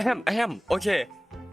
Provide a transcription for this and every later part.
แอมแอมโอเค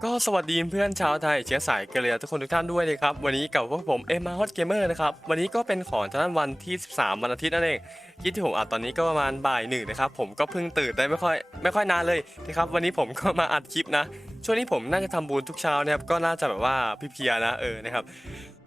ก็สวัสดีเพื่อนชาวไทยเชื้อสายกะเหรี่ยทุกคนทุกท่านด้วยนะครับ วันนี้กับพวกผมเอ็มมาฮอตเกมเมอร์นะครับ วันนี้ก็เป็นของทางด้านวันที่ 13 วันอาทิตย์นั่นเองคิดที่ผมอัดตอนนี้ก็ประมาณบ่ายหนึ่งนะครับ ผมก็เพิ่งตื่นได้ไม่ค่อยไม่ค่อยนานเลยนะครับ วันนี้ผมก็มาอัดคลิปนะ ช่วงนี้ผมน่าจะทำบุญทุกเช้านะครับ ก็น่าจะแบบว่าพี่เพียนะเออนะครับ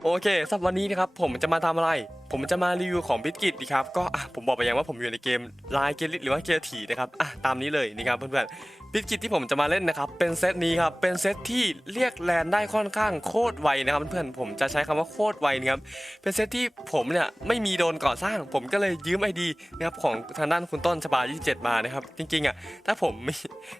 โอเคสำหรับวันนี้นะครับผมจะมาทำอะไร ผมจะมารีวิวของบิสกิตนะครับก็ผมบอกไปยังว่าผมอยู่ในเกมไลน์เกลิหรือว่าเกทีนะครับอะตามนี้เลยนะครับเพื่อนๆ บิสกิตที่ผมจะมาเล่นนะครับ เป็นเซตนี้ครับ เป็นเซตที่เรียกแลนได้ค่อนข้างโคตรไวนะครับเพื่อนผมจะใช้คำว่าโคตรไวนะครับ เป็นเซตที่ผมเนี่ยไม่มีโดนก่อสร้าง ผมก็เลยยืมไอดีนะครับของทางด้านคุณต้นชบา27 มานะครับ จริงๆอะถ้าผมมี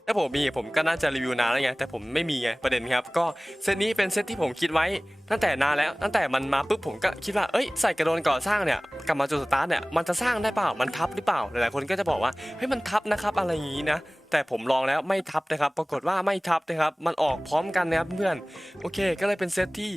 ถ้าผมมีผมก็น่าจะรีวิวนานแล้วไงแต่ผมไม่มีไงประเด็นครับ ก็เซตนี้เป็นเซตที่ผมคิดไว้ตั้งแต่นานแล้ว ตั้งแต่มันมาปุ๊บผมก็คิดว่าเอ้ยใส่กระโดนก่อสร้างเนี่ยกลับมาจุดสตาร์ทเนี่ยมันจะสร้างได้เปล่ามันทับหรือเปล่าหลายๆคนก็จะบอกว่าเฮ้ยมันทับนะครับอะไรอย่างนี้นะ แต่ผมลองแล้วไม่ทับนะครับ ปรากฏว่าไม่ทับนะครับ มันออกพร้อมกันนะครับเพื่อนโอเค ก็เลยเป็นเซตที่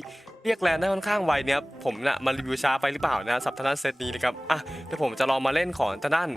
เรียกแลนได้ค่อนข้างไวเนี่ยครับผมเนี่ยมารีวิวช้าไปหรือเปล่านะสับทางด้านเซตนี้นะครับอะเดี๋ยวผมจะลองมาเล่นของทางด้าน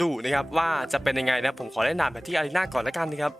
ดูนะครับว่าจะเป็นยังไงนะผมขอเล่นด่านแบบที่อารีนาก่อนแล้วกันนะครับ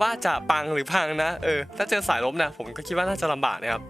ว่าจะปังหรือพังนะเออถ้าเจอสายล้มนะ ผมก็คิดว่าน่าจะลำบากนะครับ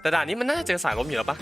แต่ด่านนี้มันน่าจะเจอสายล้มอยู่แล้วปะ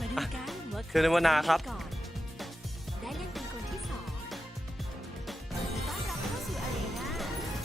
มาดูกันว่าคือในวันนาครับ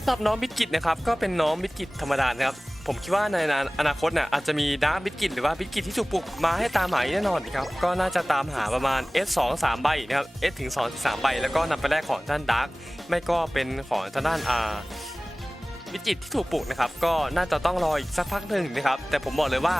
สำหรับน้องบิสกิตนะครับก็เป็นน้องบิสกิตธรรมดานะครับผมคิดว่าในอนาคตเนี่ยอาจจะมีดาร์บิสกิตหรือว่าบิสกิตที่ถูกปลุกมาให้ตามหาแน่นอนครับก็น่าจะตามหาประมาณ S 2 3ใบนะครับ S ถึง2 3ใบแล้วก็นำไปแลกของด้านดาร์กไม่ก็เป็นของทางด้านอาบิสกิตที่ถูกปลุกนะครับก็น่าจะต้องรออีกสักพักหนึ่งนะครับแต่ผมบอกเลยว่า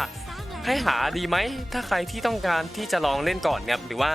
ให้หาดีไหมถ้าใครที่ต้องการที่จะลองเล่นก่อนนะครับหรือว่า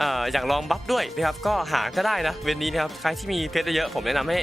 ออยากลองบัฟด้วยนะครับก็หาก็ได้นะเวนนี้นะครับใครที่มีเพชรเยอะผมแนะนำให้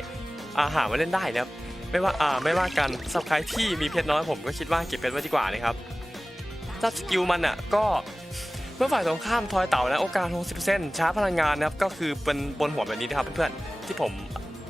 อาหามาเล่นได้นะครับไม่ว่าอ่าไม่ว่ากันสับใครที่มีเพชรน้อยผมก็คิดว่าเก็บเพชรไว้ดีกว่านะครับถ้าสกิลมันอะก็เมื่อฝ่ายตรงข้ามทอยเต่านะโอกาส 60%ช้าพลังงานนะครับก็คือเป็นบนหัวแบบนี้นะครับเพื่อนๆที่ผม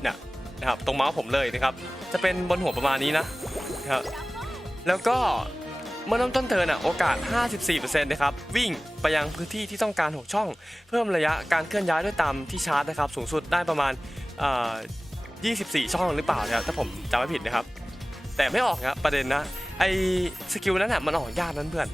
เนี่ยนะครับตรงเมาส์ผมเลยนะครับจะเป็นบนหัวประมาณนี้นะครับแล้วก็เมื่อเริ่มต้นเทิร์นอะโอกาส 54%นะครับวิ่งไปยังพื้นที่ที่ต้องการ 6 ช่อง เพิ่มระยะการเคลื่อนย้ายด้วยตามที่ชาร์จนะครับสูงสุดได้ประมาณ 24 ช่องหรือเปล่านะครับถ้าผมจำไม่ผิดนะครับ แต่ไม่ออกนะประเด็นนะ ไอสกิลนั้นอะมันออกยากนั้นเพื่อน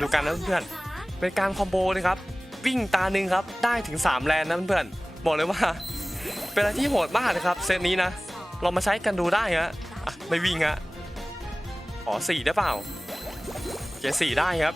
ดูกันนะเพื่อนเป็นการคอมโบนะครับวิ่งตาหนึ่งครับได้ถึง 3 แลนนะเพื่อนบอกเลยว่า เป็นอะไรที่โหดมากนะครับเซตนี้นะเรามาใช้กันดูได้ฮะไม่วิ่งฮะขอสี่ได้เปล่าเกียร์สี่ได้ครับ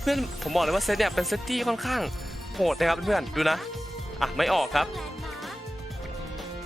เพื่อนผมบอกเลยว่าเซตเนี่ยเป็นเซตที่ค่อนข้าง โหดนะครับเพื่อนๆดูนะอะไม่ออกครับ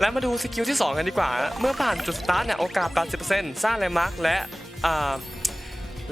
แล้วมาดูสกิลที่ 2 กันดีกว่า เมื่อผ่านจุดสตาร์ทเนี่ยโอกาส 80%สร้างแลนด์มาร์คและ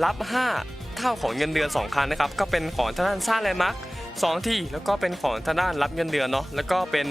รับ 5 เท่าของเงินเดือน 2 ครั้งนะครับ ก็เป็นของทางด้านสร้างแลนด์มาร์ค2ที่ แล้วก็เป็นของทางด้านรับเงินเดือนเนาะแล้วก็เป็น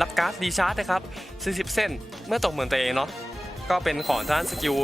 รับการ์ดดีชาร์จนะครับ40 เส้น เมื่อตกเหมือนตัวเองเนาะก็เป็นของทางด้านสกิล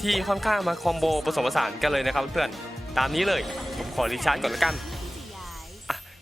ที่ค่อนข้างมาคอมโบผสมผสานกันเลยนะครับเพื่อนตามนี้เลยผมขอรีชาร์จก่อนละกัน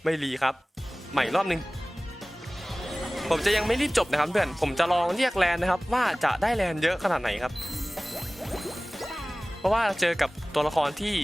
ไม่รีครับ ใหม่รอบหนึง ผมจะยังไม่รีบจบนะครับเพื่อน ผมจะลองเรียกแลนนะครับ ว่าจะได้แลนเยอะขนาดไหนครับ เพราะว่าเจอกับตัวละครที่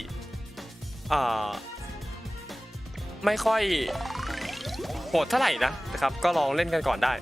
ไม่ค่อยโหดเท่าไหร่นะนะครับ ก็ลองเล่นกันก่อนได้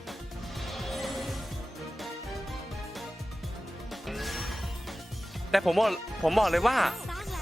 แต่ผมบอกผมบอกเลยว่า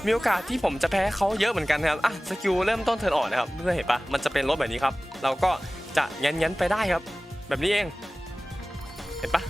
มีโอกาสที่ผมจะแพ้เขาเยอะเหมือนกันนะครับอะสกิลเริ่มต้นเทิร์นออกนะครับเพื่อนเห็นปะมันจะเป็นรถแบบนี้ครับ เราก็จะยันยันไปได้ครับ แบบนี้เองเห็นปะ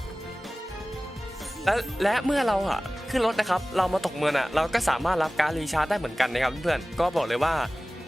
และและเมื่อเราอะขึ้นรถนะครับ เรามาตกเมืองอะ เราก็สามารถรับการรีชาร์จได้เหมือนกันนะครับเพื่อนก็บอกเลยว่า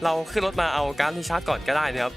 เราขึ้นรถมาเอาการรีชาร์จก่อนก็ได้นะครับ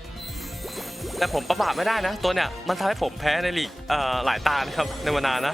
แต่ผมประมาทไม่ได้นะ ตัวเนี้ยมันทำให้ผมแพ้ในลีกเอ่อหลายตานะครับในวันนานะ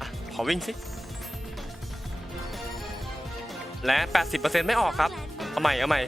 อะขอวิ่งสิ และ 80%ไม่ออกครับ เอาใหม่ เอาใหม่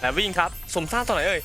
และวิ่งครับสมสร้างตัวไหนเอ่ย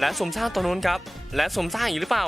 และสมสร้างตัวนู้นครับ และสมสร้างอีกหรือเปล่า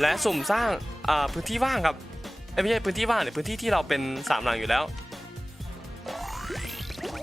และสมสร้างอ่าพื้นที่ว่างครับไม่ใช่พื้นที่ว่างหรือพื้นที่ที่เราเป็นสามหลังอยู่แล้ว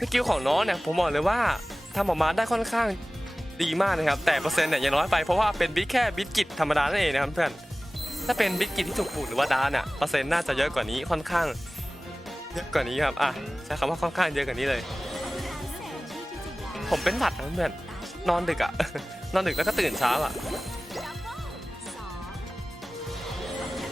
สกิลของน้องเนี่ยผมบอกเลยว่าทำออกมาได้ค่อนข้างดีมากนะครับ แต่เปอร์เซ็นต์เนี่ยยังน้อยไปเพราะว่าเป็นบิตแค่บิตกิตธรรมดานั่นเองนะครับเพื่อน ถ้าเป็นบิตกิตที่ถูกปลูกหรือว่าดาเนี่ยเปอร์เซ็นต์น่าจะเยอะกว่านี้ค่อนข้างเยอะกว่านี้ครับอะใช้คำว่าค่อนข้างเยอะกว่านี้เลย ผมเป็นหวัดนะเพื่อนนอนดึกอะนอนดึกแล้วก็ตื่นเช้าอะสอง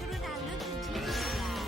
กรุณาเลือกพื้นที่ที่ขยาย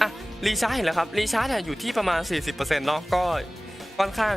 อะรีชาร์จเห็นแล้วครับรีชาร์จเนี่ยอยู่ที่ประมาณ 40%เนาะก็ค่อนข้าง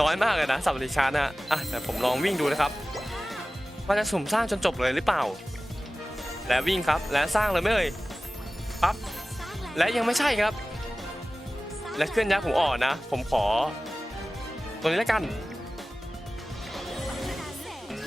น้อยมากเลยนะสำหรับรีชาร์จนะอะแต่ผมลองวิ่งดูนะครับ ว่าจะสุ่มสร้างจนจบเลยหรือเปล่า และวิ่งครับ และสร้างเลยไม่เอ่ยปั๊บ และยังไม่ใช่ครับ และเคลื่อนย้ายผมออกนะ ผมขอ ตัวนี้แล้วกัน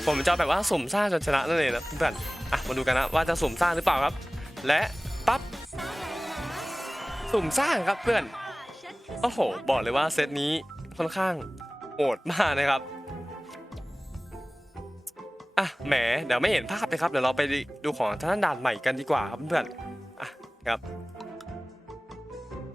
ผมจะแบบว่าสุ่มสร้างจนชนะนั่นเองนะเพื่อนอะมาดูกันนะว่าจะสุ่มสร้างหรือเปล่าครับ และปั๊บ สุ่มสร้างครับเพื่อน โอ้โห บอกเลยว่าเซตนี้ค่อนข้างโหดมากนะครับ อะแหมเดี๋ยวไม่เห็นภาพเลยครับเดี๋ยวเราไปดูของท่านด่านใหม่กันดีกว่าครับเพื่อนอะครับ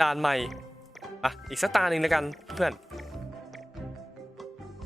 ด่านใหม่อะอีกสักตาหนึ่งแล้วกันเพื่อน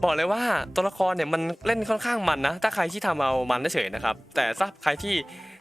บอกเลยว่าตัวละครเนี่ยมันเล่นค่อนข้างมันนะ ถ้าใครที่ทำเอามันเฉยนะครับ แต่ถ้าใครที่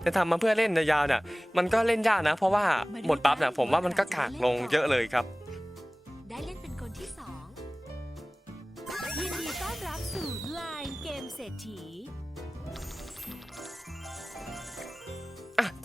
จะทำมาเพื่อเล่นยาวเนี่ยมันก็เล่นยากนะ เพราะว่าหมดปั๊บเนี่ยผมว่ามันก็กากลงเยอะเลยครับ ได้เล่นเป็นคนที่สองยินดีต้อนรับสู่ Line เกมเศรษฐี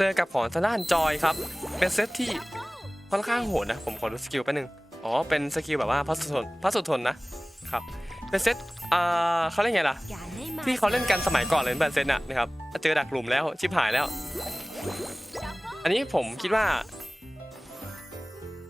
เจอกับของทางด้านจอยครับ เป็นเซตที่ค่อนข้างโหดนะ ผมขอดูสกิลแป๊บนึง อ๋อ เป็นสกิลแบบว่าพัสดุทนพัสดุทนนะครับ เป็นเซตอ่าเขาเรียกไงล่ะ ที่เขาเล่นกันสมัยก่อนเลยแบบเซตน่ะนะครับ เจอดักหลุมแล้วชิบหายแล้ว อันนี้ผมคิดว่า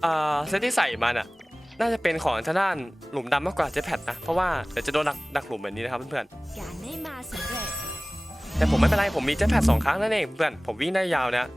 อ่าเซตที่ใส่มาน่ะ น่าจะเป็นของทางด้านหลุมดำมากกว่าเจแพดนะ เพราะว่าเดี๋ยวจะโดนดักดักหลุมแบบนี้นะครับเพื่อนๆ แต่ผมไม่เป็นไร ผมมีเจ็ตแพดสองครั้งนั่นเองเพื่อนผมวิ่งได้ยาวนะ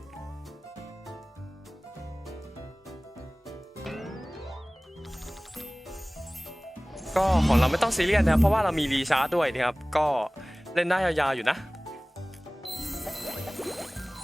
ก็ของเราไม่ต้องซีเรียสนะครับเพราะว่าเรามีรีชาร์จด้วยนะครับ ก็เล่นได้ยาวๆอยู่นะ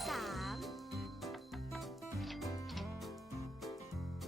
สาม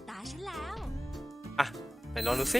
ตาฉันแล้วไหนลองดูสิ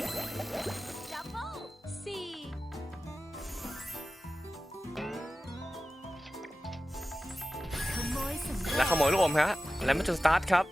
และขโมยลูกอมครับและมาจุดสตาร์ทครับ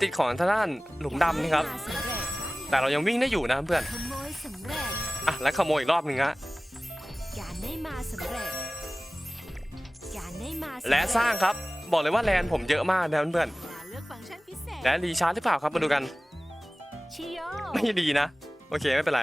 ติดของทางด้านหลุมดำนี่ครับ แต่เรายังวิ่งได้อยู่นะเพื่อนอะและขโมยอีกรอบหนึ่งฮะการได้มาสำเร็จการได้มาสำเร็จและสร้างครับบอกเลยว่าแลนผมเยอะมากนะเพื่อนอย่าเลือกฟังก์ชันพิเศษๆและรีชาร์จหรือเปล่าครับมาดูกันไม่ดีนะ โอเคไม่เป็นไร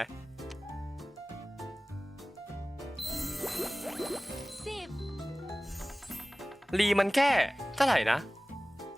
รีมันแค่ เท่าไหร่นะ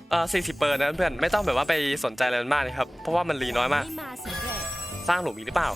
เออสี่สิบเปอร์นะเพื่อนไม่ต้องแบบว่าไปสนใจอะไรมันมากนะครับเพราะว่ามันรีน้อยมากได้มาสำเร็จสร้างหลุมอีกหรือเปล่า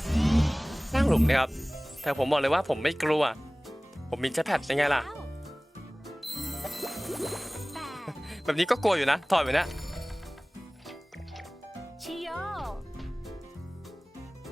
สร้างหลุมนะครับ แต่ผมบอกเลยว่าผมไม่กลัว ผมมีเจ็ตแพดยังไงล่ะแปดแบบนี้ก็กลัวอยู่นะถอยไปนะชิโย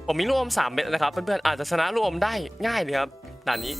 ผมมีลูกอมสามเม็ดนะครับเพื่อนๆอาจจะชนะลูกอมได้ง่ายเลยครับด่านนี้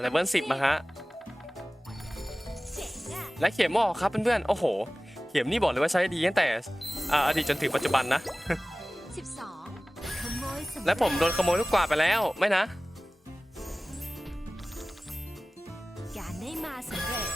เลเวลสิบมาฮะเจ๋งอะ และเข็มหมอกครับเพื่อนๆโอ้โห เข็มนี่บอกเลยว่าใช้ดีตั้งแต่อ่าอดีตจนถึงปัจจุบันนะสิบสองขโมยสำเร็จและผมโดนขโมยลูกกวาดไปแล้วไม่นะการได้มาสำเร็จ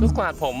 ลูกกวาดผม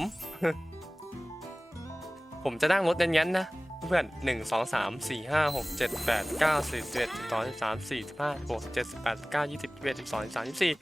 ผมจะนั่งรถเยันๆนะเพื่อนหนึ่งสองสามสี่ห้าหกเจ็ดแปดเก้าสิบสิบเอ็ดสิบสองสิบสามสี่สิบห้าหกสิบเจ็ดสิบแปดสิบเก้ายี่สิบสิบเอ็ดสิบสองสิบสามสิบสี่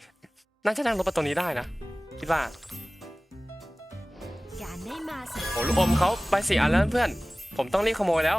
น่าจะนั่งรถไปตรงนี้ได้นะคิดว่าการ ได้มาสำเร็จโอ้ลูกอมเขาไปสี่อันแล้วเพื่อน ผมต้องรีบขโมยแล้ว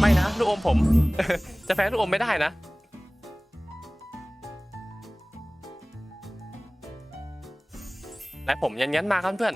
ไม่นะลูกอมผม จะแพ้ลูกอมไม่ได้นะและผมยันยันมาครับเพื่อน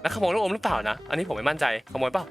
แล้วขโมยลูกอมหรือเปล่านะ อันนี้ผมไม่มั่นใจ ขโมยเปล่า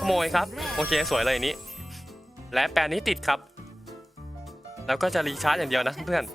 ขโมยครับ โอเค สวยเลยอันนี้ และแปลนนี้ติดครับ แล้วก็จะรีชาร์จอย่างเดียวนะเพื่อนพิ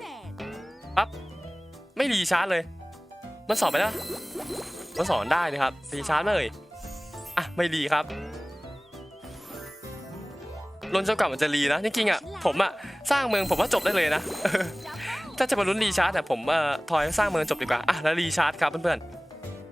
ศษไม่รีชาร์จเลย มันสอบไปแล้วมันสอนได้นะครับรีชาร์จเลยอะไม่รีครับลนจนกว่ามันจะรีนะจริงๆอะผมอะสร้างเมืองผมว่าจบได้เลยนะถ้าจะมาลุ้นรีชาร์จแต่ผมเอ่อทอยสร้างเมืองจบดีกว่าอะแล้วรีชาร์จครับเพื่อน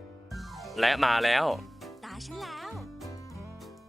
ๆและมาแล้วตาฉันแล้ว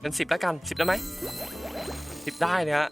เป็นสิบแล้วกันสิบได้ไหม สิบได้นะฮะ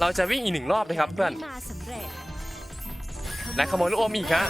เราจะวิ่งอีกหนึ่งรอบเลยครับเพื่อนได้มาสำเร็จและขโมยลูกอมอีกฮะ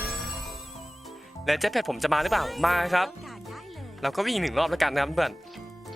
และเจ็ตแพดผมจะมาหรือเปล่ามาครับต้องการได้เลยเราก็วิ่งหนึ่งรอบแล้วกันนะครับเพื่อน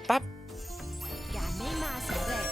ปั๊บการไม่มาสำเร็จ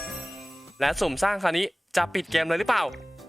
และสุ่มสร้างคราวนี้จะปิดเกมเลยหรือเปล่า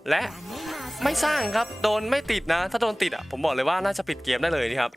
และการไม่มาสำเร็จไม่สร้างครับโดนไม่ติดนะ ถ้าโดนติดอะผมบอกเลยว่าน่าจะปิดเกมได้เลยนี่ครับ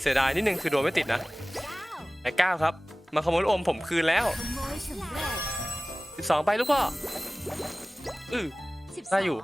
เสียดายนิดนึงคือโดนไม่ติดนะเก้าไอ้ก้าวครับ มาขโมยลูกอมผมคืนแล้ว ขโมยสำเร็จ12ไปลูกพ่ออือสิบสได้องอยู่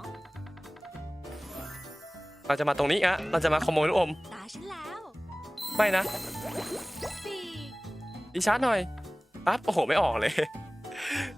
เราจะมาตรงนี้อะเราจะมาขโมยลูกอมตาฉันแล้วไม่นะสี่รีชาร์จหน่อยปั๊บโอ้โหไม่ออกเลย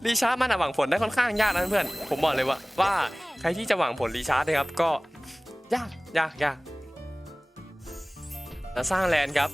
รีชาร์จมันอะหวังผลได้ค่อนข้างยากนะเพื่อนผมบอกเลยว่าว่าใครที่จะหวังผลรีชาร์จนะครับก็ ยากยากยากแล้วสร้างแลนด์ครับ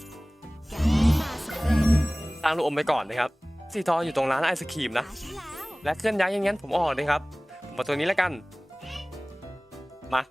การไม่มาสำเร็จสร้างลูกอมไปก่อนนะครับสีทองอยู่ตรงร้านไอศครีมนะตาฉัน และเคลื่อนย้ายอย่างงั้นผมออกเลยครับผมมาตัวนี้แล้วกัน มา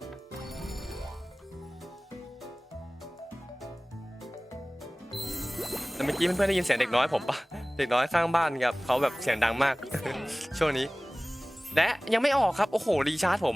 แต่เมื่อกี้เพื่อนๆได้ยินเสียงเด็กน้อยผมปะเด็กน้อยข้างบ้านครับเขาแบบเสียงดังมาก ช่วงนี้ และยังไม่ออกครับ โอ้โหรีชาร์จผม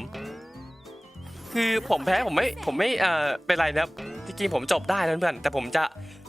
คือผมแพ้ผมไม่ผมไม่เอ่อเป็นไรนะครับที่จริงผมจบได้นะเพื่อนๆแต่ผมจะ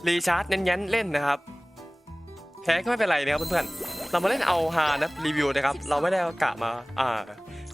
รีชาร์จเน้นๆเล่นนะครับแพ้ก็ไม่เป็นไรนะครับเพื่อนๆ เรามาเล่นเอาฮานะรีวิวนะครับ เราไม่ได้กะมาอ่า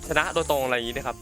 ชนะโดยตรงอะไรอย่างนี้นะครับ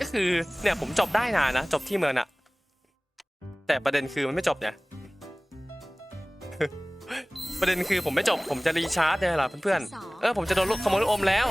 ก็คือเนี่ยผมจบได้นานนะจบที่เมืองอะแต่ประเด็นคือมันไม่จบเนี่ยประเด็นคือผมไม่จบผมจะรีชาร์จเนี่ยแหละเพื่อนๆเออผมจะโดนลูกขโมยลูกอมแล้ว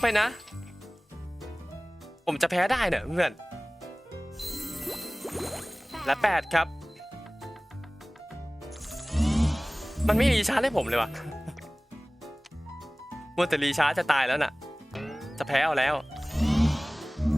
ไม่นะ ผมจะแพ้ได้เนี่ยเพื่อนและแปดครับ มันไม่รีชาร์จให้ผมเลยว่ะ มัวแต่รีชาร์จจะตายแล้วน่ะ จะแพ้เอาแล้ว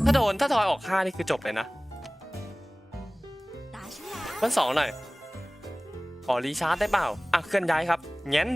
ถ้าโดนถ้าทอยออกห้านี่คือจบเลยนะมันแล้ววันสองหน่อยขอรีชาร์จได้เปล่า อะเคลื่อนย้ายครับเงี้ย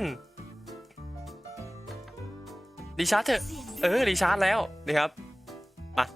รีชาร์จเถอะเสียงเออรีชาร์จแล้วนี่ครับ มา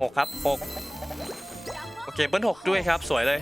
หกครับหกโอเคเบิ้ลหกด้วยครับ สวยเลย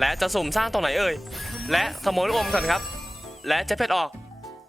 และจะสุ่มสร้างตรงไหนเอ่ย และขโมยลูกอมก่อนครับ และเจะเพชรออก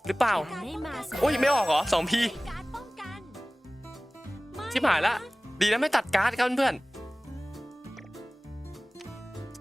หรือเปล่าการไม่มาสำเร็จโอ้ยไม่ออกเหรอสองพีการป้องกันไม่ชิบหายละ ดีนะไม่ตัดการ์ดครับเพื่อน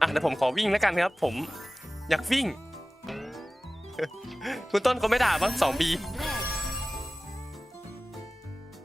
อะเดี๋ยวผมขอวิ่งแล้วกันครับ ผมอยากวิ่ง คุณต้นก็ไม่ด่าบ้างสองปีสำเร็จ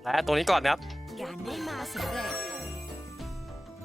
และตัวนี้ก่อนนะครับการไม่มาสำเร็จ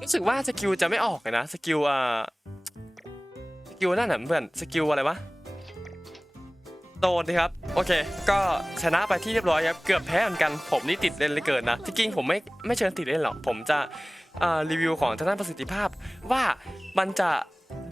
รู้สึกว่าสกิลจะไม่ออกเลยนะสกิลอ่าส กิลนั่นน่ะเพื่อนสกิลอะไรวะโดนดีครับโอเค ก็ชนะไปที่เรียบร้อยครับเกือบแพ้เหมือนกันผมนี่ติดเล่นเลยเกินนะที่จริงผมไม่ไม่เชิญติดเล่นหรอกผมจะรีวิวของทางด้านประสิทธิภาพ ว่ามันจะ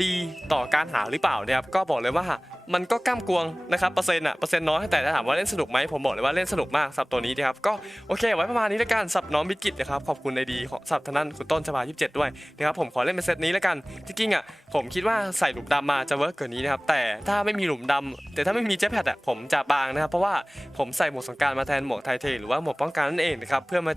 ดีต่อการหาหรือเปล่านะครับก็บอกเลยว่า มันก็ก้ามกวงนะครับเปอร์เซ็นต์อะเปอร์เซ็นต์น้อยแต่ถ้าถามว่าเล่นสนุกไหมผมบอกเลยว่าเล่นสนุกมากสับตัวนี้นะครับก็โอเคไว้ประมาณนี้แล้วกันสับน้องบิกิตนะครับขอบคุณในดีของสับทางด้นคุณต้นชบา27 ด้วยนะครับผมขอเล่นเป็นเซตนี้แล้วกันที่จริงอะผมคิดว่าใส่หลุมดำมาจะเวิร์กกว่านี้นะครับแต่ถ้าไม่มีหลุมดำแต่ถ้าไม่มีเจ็ตแพดอะผมจะบางนะครับเพราะว่าผมใส่หมวกสังการมาแทนหมวกไทเทหรือว่าหมวกป้องกันนั่นเองนะครับเพื่อมา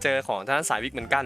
เจอของทางด้านสายวิกเหมือนกัน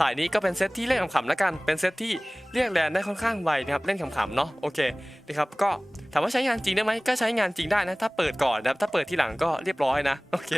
สายนี้ก็เป็นเซตที่เล่นขำๆแล้วกันเป็นเซตที่เรียกแลนได้ค่อนข้างไวนะครับเล่นขำๆเนาะโอเคนะครับก็ถามว่าใช้งานจริงได้ไหมก็ใช้งานจริงได้นะ ถ้าเปิดก่อนนะครับถ้าเปิดที่หลังก็เรียบร้อยนะ โอเค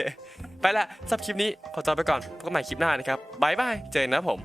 ไปละสับคลิปนี้ขอตัวไปก่อนพบกันใหม่คลิปหน้านะครับบายบายเจอกันนะผม